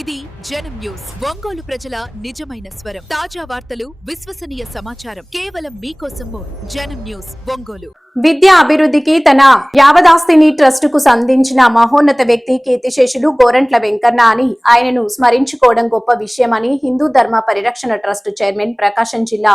ఇది జనం న్యూస్. ఒంగోలు ప్రజల నిజమైన స్వరం. తాజా వార్తలు విశ్వసనీయ సమాచారం. కేవలం మీకోసం జనం న్యూస్ ఒంగోలు. విద్యా అభివృద్ధికి తన యావదాస్తిని ట్రస్ట్కు సంధించిన మహోన్నత వ్యక్తి కీర్తిశేషులు గోరంట్ల వెంకన్న అని ఆయనను స్మరించుకోవడం గొప్ప విషయమని హిందూ ధర్మ పరిరక్షణ ట్రస్ట్ చైర్మన్ ప్రకాశం జిల్లా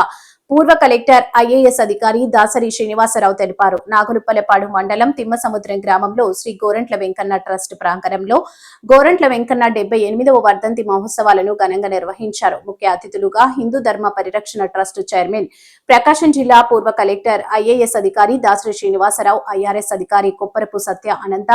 పూర్వ కలెక్టర్ ఐఏఎస్ అధికారి దాసరి శ్రీనివాసరావు తెలిపారు. నాగులుప్పలపాడు మండలం తిమ్మసముద్రం గ్రామంలో శ్రీ గోరంట్ల వెంకన్న ట్రస్ట్ ప్రాంగణంలో గోరంట్ల వెంకన్న డెబ్బై ఎనిమిదవ వర్ధంతి మహోత్సవాలను ఘనంగా నిర్వహించారు. ముఖ్య అతిథులుగా హిందూ ధర్మ పరిరక్షణ ట్రస్ట్ చైర్మన్ ప్రకాశం జిల్లా పూర్వ కలెక్టర్ ఐఏఎస్ అధికారి దాసరి శ్రీనివాసరావు ఐఆర్ఎస్ అధికారి కొప్పరపు సత్య అనంత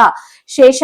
శేష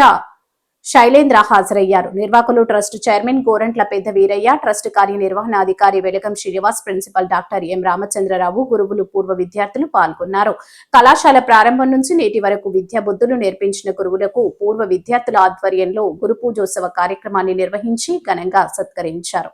శైలేంద్ర హాజరయ్యారు. నిర్వాహకులు ట్రస్ట్ చైర్మన్ గోరంట్ల పెద్ద వీరయ్య ట్రస్ట్ కార్యనిర్వహణాధికారి Velagam Srinivas principal doctor M Ramachandra Rao గురువులు పూర్వ విద్యార్థులు పాల్గొన్నారు. కళాశాల ప్రారంభం నుంచి నేటి వరకు విద్యా బుద్ధులు నేర్పించిన గురువులకు పూర్వ విద్యార్థుల ఆధ్వర్యంలో గురు పూజోత్సవ కార్యక్రమాన్ని నిర్వహించి ఘనంగా సత్కరించారు.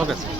Okay sir.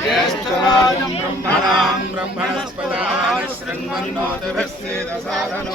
జ్యేష్ఠరాజం బ్రహ్మణాం బ్రహ్మణస్పదాన్ని శృణ్వన్నోదభిశ్చేద సాధనో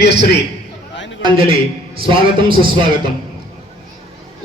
దివ్యశ్రీ అంజలి. స్వాగతం సుస్వాగతం.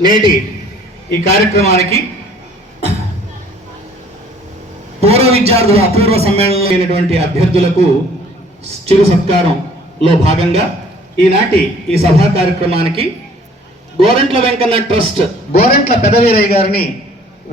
నేటి ఈ కార్యక్రమానికి పూర్వ విద్యార్థుల అపూర్వ సమ్మేళనంలో అయినటువంటి అభ్యర్థులకు చిరు సత్కారంలో భాగంగా ఈనాటి ఈ సభా కార్యక్రమానికి గోరెంట్ల వెంకన్న ట్రస్ట్ గోరంట్ల పెదవీరయ్య గారిని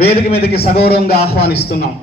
వేదిక మీదకి సగౌరవంగా ఆహ్వానిస్తున్నాం.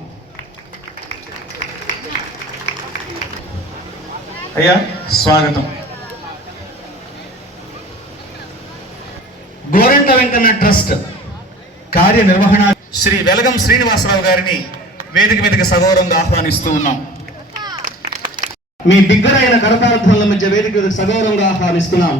అయ్యా స్వాగతం. గోరంట వెంకన్న ట్రస్ట్ కార్యనిర్వహణ శ్రీ వెలగం శ్రీనివాసరావు గారిని వేదిక మీదకి సగౌరవంగా ఆహ్వానిస్తూ ఉన్నాం. మీ బిగ్గరైన కరతార్థుల మధ్య వేదిక మీదకి సగౌరవంగా ఆహ్వానిస్తున్నాం.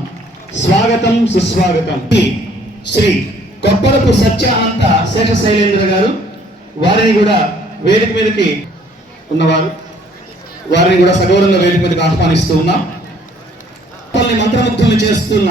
స్వాగతం సుస్వాగతం. శ్రీ కొప్పలపు సత్య అనంత శేష శైలేంద్ర గారు వారిని కూడా వేదిక మీదకి ఉన్నవారు వారిని కూడా సగౌరవంగా వేదిక మీదకి ఆహ్వానిస్తూ ఉన్నాం. మంత్రముగ్ధులు చేస్తున్న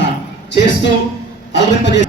చేస్తూ అలరింపజే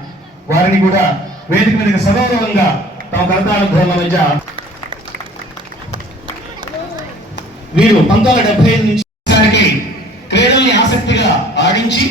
వారిని కూడా వేదిక మీద సగౌరవంగా తమ కరతానుభవం మధ్య వీరు పంతొమ్మిది వందల డెబ్బై ఐదు నుంచి ఒకసారికి క్రీడల్ని ఆసక్తిగా ఆడించి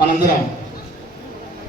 మనందరం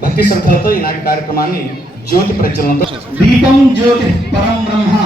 భక్తి శ్రద్ధలతో ఈనాటి కార్యక్రమాన్ని జ్యోతి ప్రజ్వలనతో దీపం జ్యోతి పరం బ్రహ్మ.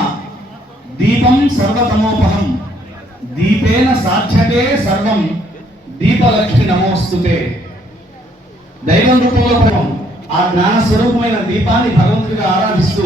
దీపం సర్వతమోపహం. దీపేన సాధ్యతే సర్వం. దీపలక్ష్మి నమోస్తుతే దైవం రూపంలో ఆ జ్ఞాన స్వరూపమైన దీపాన్ని భగవంతుడిగా ఆరాధిస్తూ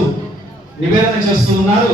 నివేదన చేస్తూ ఉన్నారు.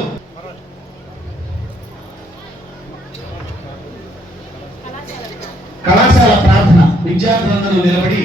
కళాశాల ప్రార్థన. విద్యార్థులందరూ నిలబడి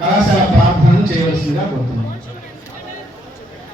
కళాశాల ప్రార్థనను చేయవలసిందిగా కోరుతున్నాం.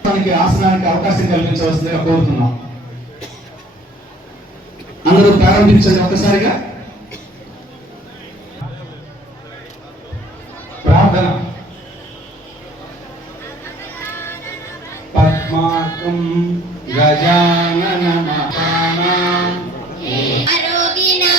మనకి ఆసనానికి అవకాశం కల్పించవలసిందిగా కోరుతున్నాం. అందరూ ప్రారంభించండి ఒక్కసారిగా. పద్మాకం గజానన आरोगिणां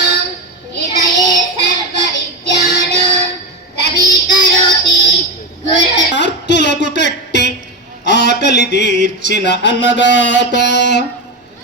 हृदये सर्वविद्यानां समीकरोति गुरुः ఆర్తులకు కట్టి ఆకలి తీర్చిన అన్నదాత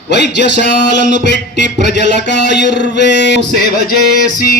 వైద్యశాలను పెట్టి ప్రజలకాయుర్వే సేవ చేసి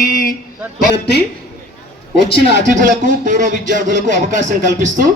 ప్రతి వచ్చిన అతిథులకు పూర్వ విద్యార్థులకు అవకాశం కల్పిస్తూ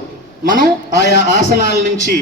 మనం ఆయా ఆసనాల నుంచి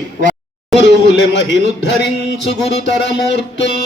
వా- గురువులె మహినుద్ధరించు గురుతరమూర్తుల్.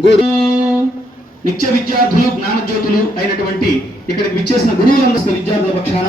గురు నిత్య విద్యార్థులు జ్ఞానజ్యోతులు అయినటువంటి ఇక్కడికి విచ్చేసిన గురువులందరూ విద్యార్థుల పక్షాన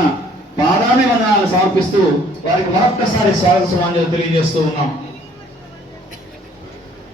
పాదాన్ని వందనాలు సమర్పిస్తూ వారికి మరొక్కసారి స్వాగత సమాంజలు తెలియజేస్తూ ఉన్నాం.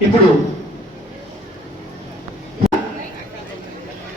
ఇప్పుడు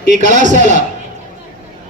ఈ కళాశాల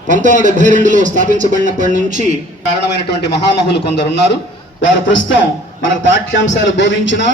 పంతొమ్మిది వందల డెబ్బై రెండులో స్థాపించబడినప్పటి నుంచి కారణమైనటువంటి మహామహులు కొందరు ఉన్నారు వారు ప్రస్తుతం మనకు పాఠ్యాంశాలు బోధించినా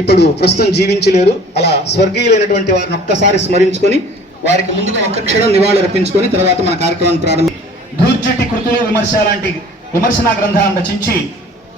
ఇప్పుడు ప్రస్తుతం జీవించలేరు. అలా స్వర్గీయులైనటువంటి వారిని ఒక్కసారి స్మరించుకొని వారికి ముందుగా ఒక్క క్షణం నివాళులర్పించుకొని తర్వాత మన కార్యక్రమం ప్రారంభం. దూర్జటి కృతులు విమర్శ లాంటి విమర్శనా గ్రంథాలను రచించి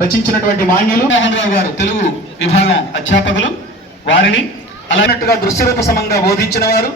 రచించినటువంటి మాన్యులు మోహన్ రావు గారు తెలుగు విభాగం అధ్యాపకులు. వారిని అలానట్టుగా దృశ్యరూప సమంగా బోధించిన వారు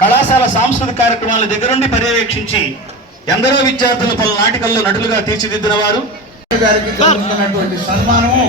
కళాశాల సాంస్కృతిక కార్యక్రమాల దగ్గరుండి పర్యవేక్షించి ఎందరో విద్యార్థులు పలు నాటికల్లో నటులుగా తీర్చిదిద్దిన వారు గారికి జరుగుతున్నటువంటి సన్మానము.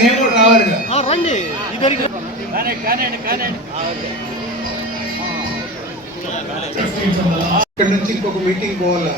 నేను రావాలి రండి ఇద్దరికి ఇక్కడ నుంచి ఇంకొక మీటింగ్ పోవాలా?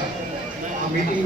ఆ మీటింగ్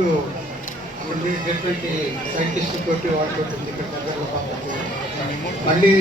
డిఫరెంట్ సైంటిస్ట్ తోటి వాటితో ఇక్కడ దగ్గరలో. మళ్ళీ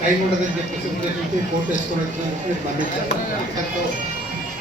టైం ఉండదని చెప్పేసి ఉద్దేశించి ఫోటో వేసుకుని వచ్చినందుకు మన్నించాలి దాంతో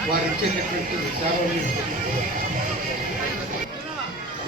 వారు ఇచ్చేటటువంటి సేవలు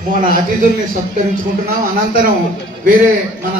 మన అతిథుల్ని సత్కరించుకుంటున్నాం. అనంతరం వేరే మన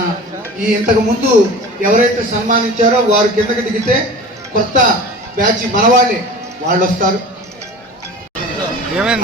ఈ ఇంతకు ముందు ఎవరైతే సన్మానించారో వారు కిందకి దిగితే కొత్త బ్యాచ్ మనవాళ్ళే వాళ్ళు. వస్తారు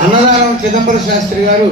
అన్నదానం చిదంబరం శాస్త్రి గారు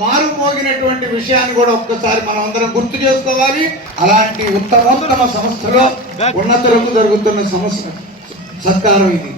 మారు మోగినటువంటి విషయాన్ని కూడా ఒక్కసారి మనం అందరం గుర్తు చేసుకోవాలి. అలాంటి ఉత్తమోత్తమ సంస్థలో ఉన్నతులకు జరుగుతున్న సమస్య సత్కారం ఇది.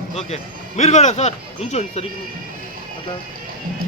మీరు కూడా సార్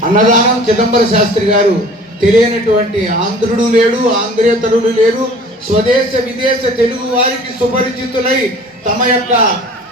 అన్నదానం చిదంబర శాస్త్రి గారు తెలియనటువంటి ఆంధ్రుడు లేడు ఆంధ్రేతరులు లేరు. స్వదేశ విదేశ తెలుగు వారికి సుపరిచితులై తమ యొక్క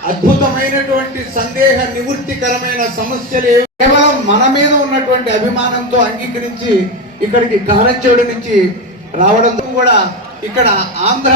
అద్భుతమైనటువంటి సందేహ నివృత్తికరమైన సమస్యలు కేవలం మన మీద ఉన్నటువంటి అభిమానంతో అంగీకరించి ఇక్కడికి కారంచేడు నుంచి రావడంతో కూడా ఇక్కడ ఆంధ్ర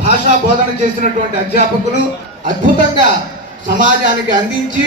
భాషా బోధన చేసినటువంటి అధ్యాపకులు అద్భుతంగా సమాజానికి అందించి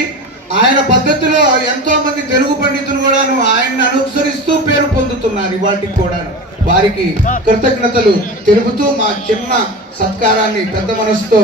ఆయన పద్ధతిలో ఎంతో మంది తెలుగు పండితులు కూడాను ఆయన్ని అనుసరిస్తూ పేరు పొందుతున్నారు వాటికి కూడాను. వారికి కృతజ్ఞతలు తెలుపుతూ మా చిన్న సత్కారాన్ని పెద్ద మనసుతో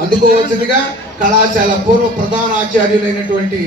అందుకోవాల్సిందిగా కళాశాల పూర్వ ప్రధానాచార్యులైనటువంటి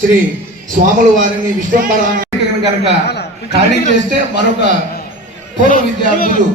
శ్రీ స్వాముల వారిని విశ్వంబరాన్ని కనుక ఖాళీ చేస్తే మరొక పూర్వ విద్యార్థులు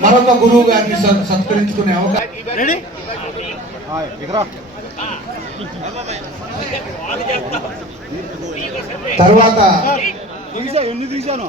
మరొక గురువు గారిని సత్- సత్కరించుకునే అవకాశం. తర్వాత ఎన్ని తీసాను?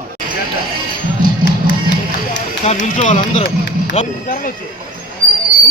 సార్ నిల్చోవాలి అందరూ.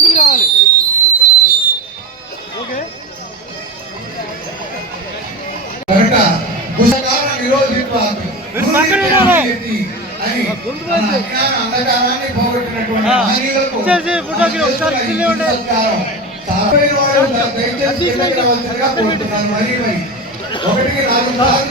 ముందుకు రావాలి. ఓకే?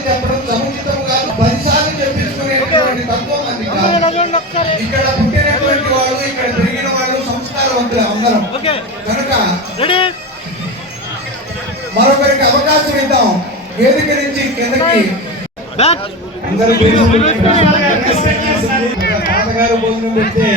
చెప్పడం మరొకరికి అవకాశం ఇద్దాం. వేదిక నుంచి కిందకి తాతగారు భోజనం పెడితే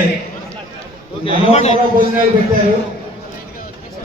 భోజనాలు పెట్టారు.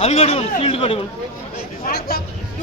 అవి కూడా ఇవ్వండి ఫీల్డ్ కూడా ఇవ్వండి.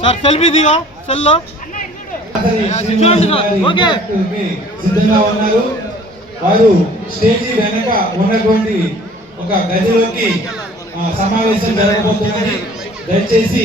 సార్ సెల్ఫీ దిగా సెల్లో చూడండి సార్ ఓకే సిద్ధంగా ఉన్నారు. వారు స్టేజీ వెనక ఉన్నటువంటి ఒక గదిలోకి సమావేశం జరగబోతున్నది. దయచేసి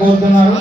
కోరుతున్నారు.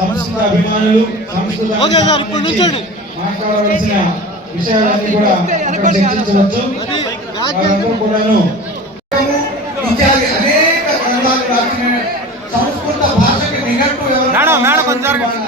సంస్కృత అభిమానులు సంస్కృత ఓకే సార్, ఇప్పుడు నుంచోండి. మాట్లాడవలసిన విషయాలన్నీ కూడా చర్చించవచ్చు వారందరూ కూడాను. ఇత్యాది అనేక గ్రంథాలు రాసిన సంస్కృత భాషకి నిఘంటు ఎవరు మేడం, మేడం, కొంచెం జరగండి.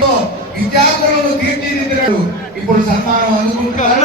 ప్రాంగణాన్ని విద్యార్థులను తీర్చిదిద్దాడు ఇప్పుడు సన్మానం అందుకుంటున్నారు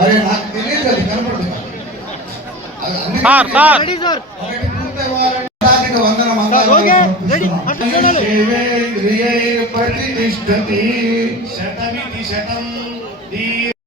మరి నాకు తెలియదు అది కనపడుతుంది.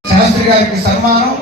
శాస్త్రి గారికి సన్మానం.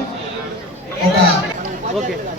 ఒక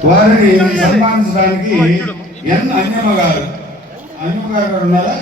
వారిని సన్మానించడానికి ఎన్ అన్యమ్మ గారు. అన్యమ్మ గారు ఉన్నారా?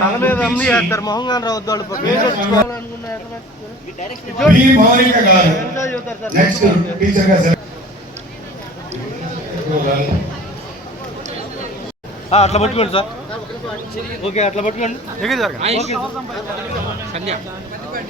తల మీద అమ్మి వేస్తారు మొహంగా రావద్దు వాళ్ళు సార్. అట్లా పట్టుకోండి సార్. ఓకే అట్లా పట్టుకోండి. ఎక్కడ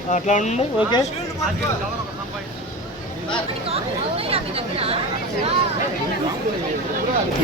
ఆ, అట్లా ఉండండి ఓకే.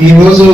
ఈరోజు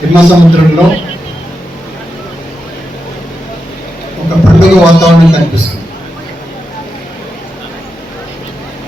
తిమ్మ ఒక పండుగ వాతావరణం కనిపిస్తుంది.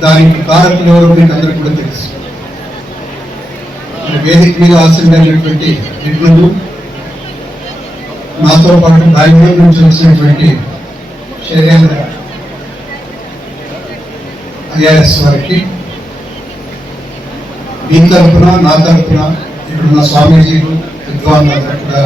దానికి కారకులు ఎవరో మీకు అందరికి కూడా తెలుసు. వేదిక మీద ఆశీర్వైనటువంటి నిపుణులు నాతో పాటు బెంగళూరు నుంచి వచ్చినటువంటి శైలేంద్ర ఐఆర్ఎస్ వారికి మీ తరఫున నా తరఫున ఇక్కడున్న స్వామీజీలు విద్వాన్లందరూ కూడా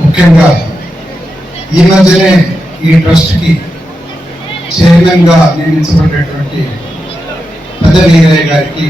ముఖ్యంగా ఈ మధ్యనే ఈ ట్రస్ట్కి చైర్మన్గా నియమించబడినటువంటి పెద్ద నీలయ్య గారికి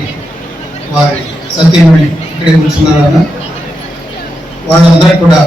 వారి సత్యమణి ఇక్కడే కూర్చున్నారన్న వాళ్ళందరూ కూడా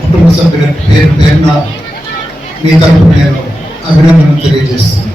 కుటుంబ సభ్యుల పేరు పేరున మీ తరపు నేను అభినందనలు తెలియజేస్తున్నాను.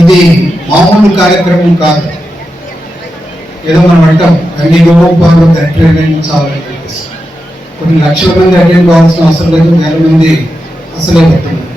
ఇది మామూలు కార్యక్రమం కాదు. ఏదో మనం అంటాం అన్ని గోపాలు ఎంటర్టైన్మెంట్ చాలని చెప్పేసి కొన్ని లక్షల మంది అటెండ్ కావాల్సిన అవసరం లేదు వేల మంది అసలే పడుతున్నారు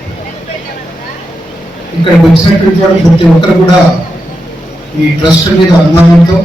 ఇక్కడికి వచ్చినటువంటి వాడు ప్రతి ఒక్కరు కూడా ఈ ట్రస్ట్ మీద అనుమానంతో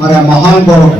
మరి ఆ మహానుభావుడు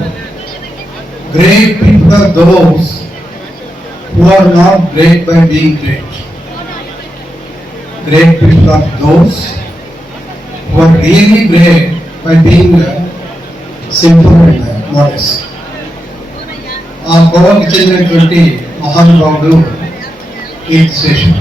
great people are those who are not great by being great great people are those who are really great by being simple and modest. ఆ కోవకి చెందినటువంటి మహానుభావుడు కీర్తిశేషుడు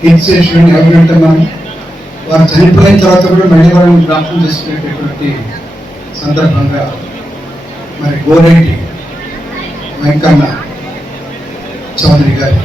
కీర్తిశేషుడు ఎవరంటే మనం వారు చనిపోయిన తర్వాత కూడా మళ్ళీ వాళ్ళని జ్ఞాపకం చేసుకునేటటువంటి సందర్భంగా మరి గోరెడ్డి వెంకన్న చౌదరి గారి.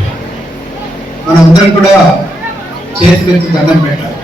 మనందరం కూడా చేతులెత్తి దండం పెట్టాలి.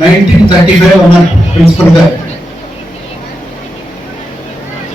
నైన్టీన్ థర్టీ ఫైవ్ ఉన్నారు ప్రిన్సిపల్ గారు.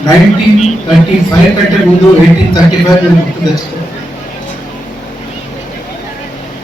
నైన్టీన్ థర్టీ ఫైవ్ కంటే ముందు ఎయిటీన్ థర్టీ ఫైవ్ నేను గుర్తు తెచ్చుకో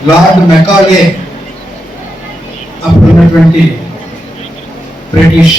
లార్డ్ మెకాలే అప్పుడు ఉన్నటువంటి బ్రిటిష్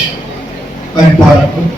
పరిపాలకులు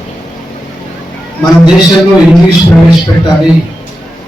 మన దేశంలో ఇంగ్లీష్ ప్రవేశపెట్టాలి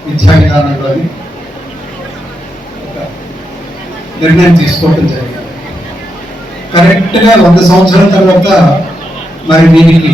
విద్యా విధానంలో అని నిర్ణయం తీసుకోవడం జరిగింది. కరెక్ట్గా వంద సంవత్సరాల తర్వాత మరి దీనికి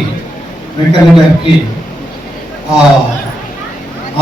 వెంకన్న గారికి ఆ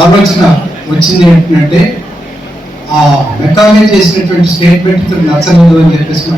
ఆలోచన వచ్చింది ఏంటంటే ఆ మెకాలే చేసినటువంటి స్టేట్మెంట్ ఇతను నచ్చలేదు అని చెప్పేసి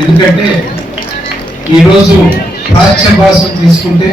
ఎందుకంటే ఈరోజు ప్రాచ్య భాషను తీసుకుంటే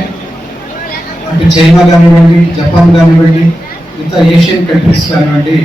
అటు చైనా కానివ్వండి జపాన్ కానివ్వండి మిగతా ఏషియన్ కంట్రీస్ కానివ్వండి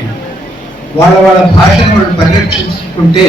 వాళ్ళ వాళ్ళ భాషను వాళ్ళు పరిరక్షించుకుంటే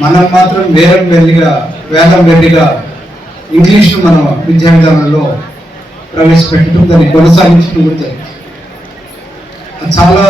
మనం మాత్రం వేలం వెళ్ళిగా వేలం వెళ్ళిగా ఇంగ్లీష్ను మనం విద్యా విధానంలో ప్రవేశపెట్టడం దాన్ని కొనసాగించడం కూడా జరిగింది అది చాలా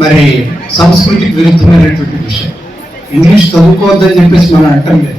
మరి సంస్కృతికి విరుద్ధమైనటువంటి విషయం. ఇంగ్లీష్ చదువుకోవద్దని చెప్పేసి మనం అంటాం లేదు.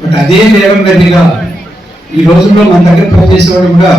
బట్ అదే వేగం వెళ్ళిగా ఈ రోజుల్లో మన దగ్గర పనిచేసేవాడు కూడా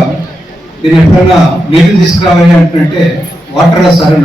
నేను ఎప్పుడైనా నీళ్ళు తీసుకురావాలి అంటుంటే వాటర్ సార్ అని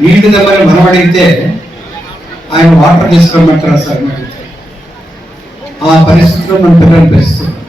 నీటి నీళ్ళు దగ్గర ఆయన వాటర్ తీసుకురమ్మంటారా సార్ ఆ పరిస్థితిలో మన పిల్లలు పెంచుతున్నాం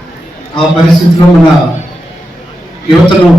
ఆ పరిస్థితిలో మన యువతను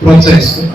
ప్రోత్సహిస్తున్నాం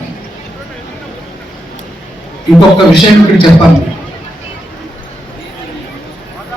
ఇంకొక విషయం ఇక్కడ చెప్పాలి.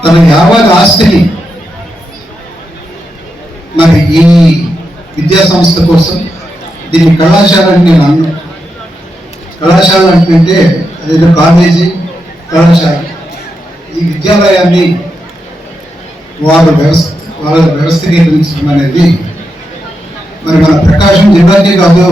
తన యావత్ ఆస్తిని మరి ఈ విద్యా సంస్థ కోసం దీన్ని కళాశాల అని నేను అన్నా కళాశాల అంటే అదేదో కాలేజీ కళాశాల. ఈ విద్యాలయాన్ని వారు వ్యవస్థ వాళ్ళ వ్యవస్థీకరించడం అనేది మరి మన ప్రకాశం జిల్లాకే కాదు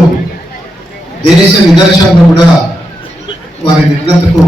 దేశ విదేశాల్లో కూడా వారి విఘ్నతకు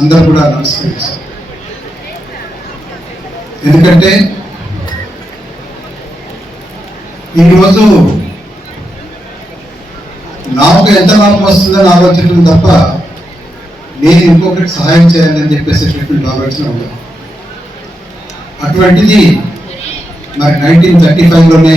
అందరూ కూడా నమస్కరిస్తారు. ఎందుకంటే ఈరోజు నాకు ఎంత లాభం వస్తుందని ఆలోచించడం తప్ప నేను ఇంకొకరికి సహాయం చేయాలని చెప్పేసేటటువంటి ఆలోచన ఉండదు అటువంటిది మరి నైన్టీన్ థర్టీ ఫైవ్లోనే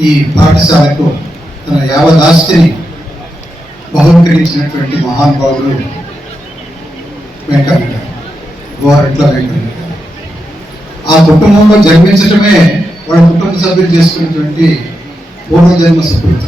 ఈ పాఠశాలకు తన యావదాస్తిని బహుకరించినటువంటి మహానుభావులు వెంకన్న గారు గోరెట్ల వెంకన్న గారు. ఆ కుటుంబంలో జన్మించటమే వాళ్ళ కుటుంబ సభ్యులు చేసుకున్నటువంటి పూర్వజన్మ సుకృత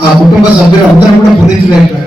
ఆ కుటుంబ సభ్యులు అందరూ కూడా పునీతులైపోయారు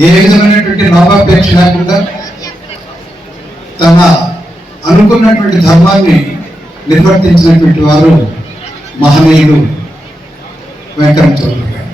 ఏ విధమైనటువంటి లాభాపేక్ష లేకుండా తన అనుకున్నటువంటి ధర్మాన్ని నిర్వర్తించినటువంటి వారు మహనీయులు వెంకన్న చౌదరి గారు.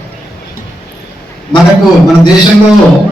మనకు మన దేశంలో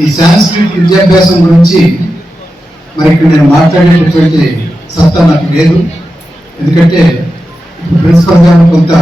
ఈ సాంస్కృతిక విద్యాభ్యాసం గురించి మరి ఇక్కడ నేను మాట్లాడేటటువంటి సత్తా నాకు లేదు. ఎందుకంటే ప్రిన్సిపల్ గారు కొంత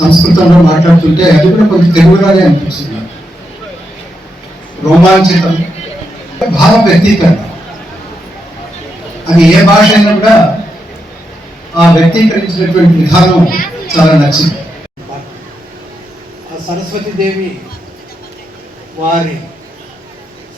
సంస్కృతంలో మాట్లాడుతుంటే అది కూడా కొంత తెలుగులాగే అనిపిస్తుంది రోమాంచితం. భావ వ్యక్తీకరణ. అది ఏ భాష అయినా కూడా ఆ వ్యక్తీకరించినటువంటి విధానం చాలా నచ్చింది. ఆ సరస్వతి దేవి వారి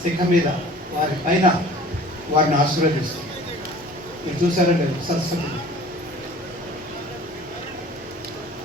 శిఖ మీద వారి పైన వారిని ఆశీర్వదిస్తుంది. మీరు చూసారా లేదు? సరస్వతి.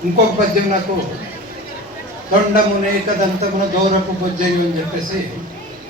ఇంకొక పద్యం నాకు తొండమునేక దంతమున గౌరపు బొజ్జయ్యం అని చెప్పేసి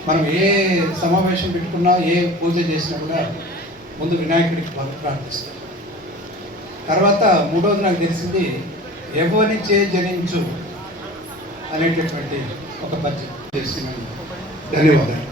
మనం ఏ సమావేశం పెట్టుకున్నా ఏ పూజ చేసినా కూడా ముందు వినాయకుడికి ప్రార్థిస్తాం. తర్వాత మూడోది నాకు తెలిసింది ఎవరిచే జనించు అనేటటువంటి ఒక పద్యం చేస్తున్నాను ధన్యవాదాలు.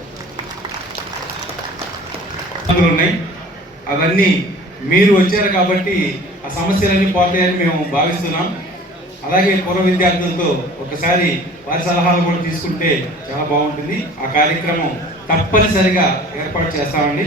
ఉన్నాయి. అవన్నీ మీరు వచ్చారు కాబట్టి ఆ సమస్యలన్నీ పోతాయని మేము భావిస్తున్నాం. అలాగే పూర్వ విద్యార్థులతో ఒకసారి వారి సలహాలు కూడా తీసుకుంటే చాలా బాగుంటుంది. ఆ కార్యక్రమం తప్పనిసరిగా ఏర్పాటు చేస్తామండి.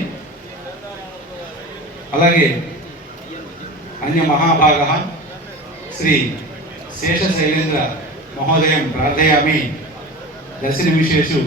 అలాగే అన్య మహాభాగ శ్రీ శేష శైలేంద్ర మహోదయం ప్రార్థయామి దశ విశేషు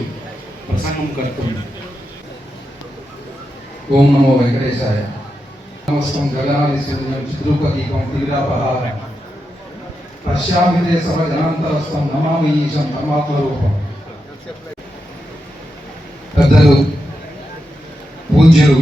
ప్రసంగం కర్తుంది ఓం నమో వెంకటేశాయ. నమస్తం గగనాది శూన్యం చిద్రూపదీపం తీరాపహారం పశ్యామితే సర్వ జనాంతరస్థం నమామి ఈశం పరమాత్మరూపం. పెద్దలు పూజ్యులు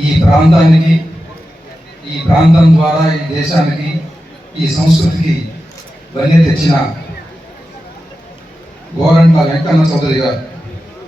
ఈ ప్రాంతానికి ఈ ప్రాంతం ద్వారా ఈ దేశానికి ఈ సంస్కృతికి వన్య తెచ్చిన గోరంట్ల వెంకన్న చౌదరి గారు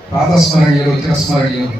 ప్రాతస్మరణీయులు చిరస్మరణీయులు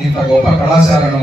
ఇంత గొప్ప కళాశాలను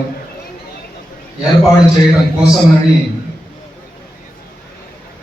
ఏర్పాటు చేయడం కోసమని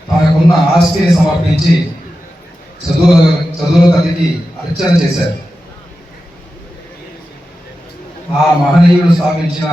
తనకున్న ఆస్తిని సమర్పించి చదువుల చదువుల తల్లికి అర్చన చేశారు. ఆ మహనీయుడు స్థాపించిన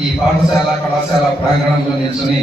ఈ పాఠశాల కళాశాల ప్రాంగణంలో నిల్చొని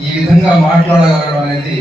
ఈ విధంగా మాట్లాడగలడం అనేది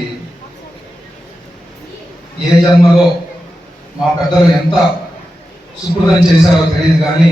ఏ జన్మలో మా పెద్దలు ఎంత సుకృతం చేశారో తెలియదు కానీ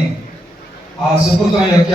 ఆ సుకృతం యొక్క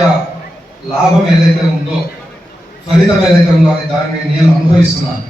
లాభం ఏదైతే ఉందో ఫలితం ఏదైతే ఉందో అది దాన్ని నేను అనుభవిస్తున్నాను.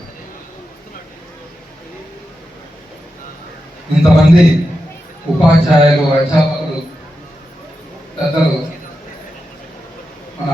ఇంతమంది ఉపాధ్యాయులు అధ్యాపకులు పెద్దలు మన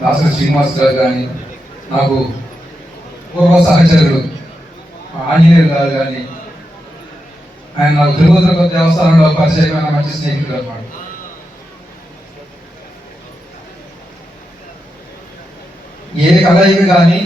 దాసరి శ్రీనివాస్ గారు కానీ నాకు పూర్వ సహచరులు ఆంజనేయులు గారు కానీ ఆయన నాకు తిరుపతి దేవస్థానంలో పరిచయమైన మంచి స్నేహితుడు అన్నమాట. ఏ కలయిక కానీ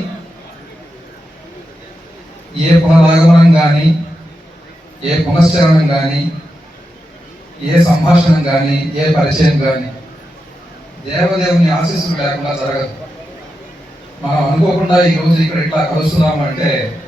ఏ పునరాగమనం కానీ ఏ పునశ్చరణం కానీ ఏ సంభాషణ కానీ ఏ పరిచయం కానీ దేవదేవుని ఆశీస్సులు లేకుండా జరగదు. మనం అనుకోకుండా ఈ రోజు ఇక్కడ ఇట్లా కలుస్తున్నామంటే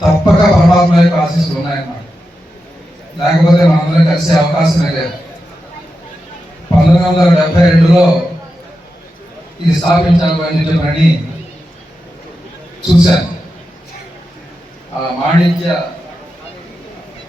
తప్పక పరమాత్మ యొక్క ఆశీస్సులు ఉన్నాయన్నమాట. లేకపోతే మనందరం కలిసే అవకాశమే లేదు. పంతొమ్మిది వందల డెబ్బై రెండులో ఇది స్థాపించాలి అని చెప్పని చూశాను. ఆ మాణిక్య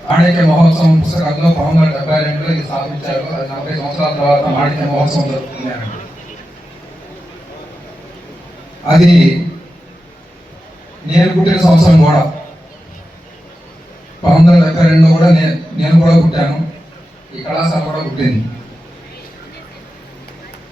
మాణిక్య మహోత్సవం పుస్తకంలో పంతొమ్మిది వందల డెబ్బై రెండులో ఇది స్థాపించారు. అది నలభై సంవత్సరాల తర్వాత మాణిక్య మహోత్సవం జరుగుతున్నాను అది నేను పుట్టిన సంవత్సరం కూడా. పంతొమ్మిది వందల డెబ్బై రెండులో కూడా నేను నేను కూడా పుట్టాను. ఈ కళాశాల కూడా పుట్టింది.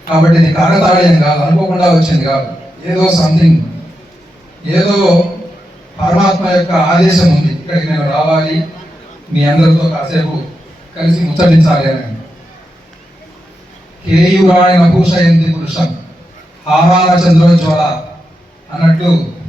కాబట్టి ఇది కాకతాళీయం కాదు అనుకోకుండా వచ్చింది కాదు ఏదో సంథింగ్ ఏదో పరమాత్మ యొక్క ఆదేశం ఉంది. ఇక్కడికి నేను రావాలి. మీ అందరితో కాసేపు కలిసి ముచ్చటించాలి అని. కేయురాణి నభూషయంతి పురుషం. హారాల చంద్రోజ్వల అన్నట్లు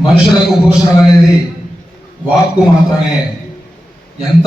మనుషులకు భూషణం అనేది వాక్కు మాత్రమే. ఎంత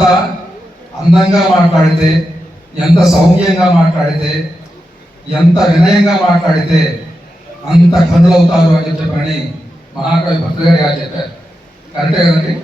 అందంగా మాట్లాడితే ఎంత సౌమ్యంగా మాట్లాడితే ఎంత వినయంగా మాట్లాడితే అంత కన్నులవుతారు అని చెప్పని మహాకవి భద్రగారి గారు చెప్పారు. కరెక్టే కదండి?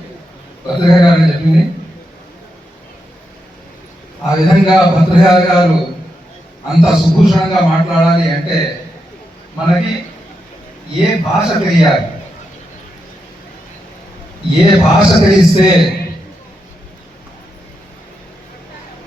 భద్రగారి గారు అని చెప్పింది? ఆ విధంగా భద్రగారి గారు అంత సుభూషణంగా మాట్లాడాలి అంటే మనకి ఏ భాష తెలియాలి? ఏ భాష తెలిస్తే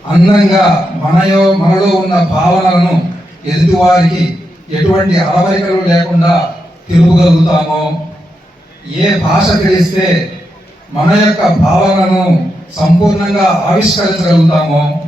అందంగా మనయో మనలో ఉన్న భావనలను ఎదుటివారికి ఎటువంటి అలవరికలు లేకుండా తెలుపగలుగుతామో. ఏ భాష తెలిస్తే మన యొక్క భావనను సంపూర్ణంగా ఆవిష్కరించగలుగుతామో.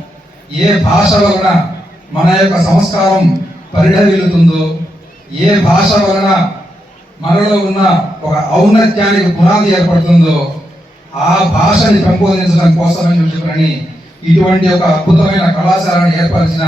ఏ భాష వలన మన యొక్క సంస్కారం పరిఢవిల్లుతుందో ఏ భాష వలన మనలో ఉన్న ఒక ఔన్నత్యానికి పునాది ఏర్పడుతుందో. ఆ భాషని పెంపొందించడం కోసమని చెప్పని ఇటువంటి ఒక అద్భుతమైన కళాశాలను ఏర్పరిచిన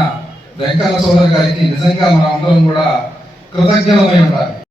వెంకన్న సోదర్ గారికి నిజంగా మనం అందరం కూడా కృతజ్ఞతమై ఉండాలి.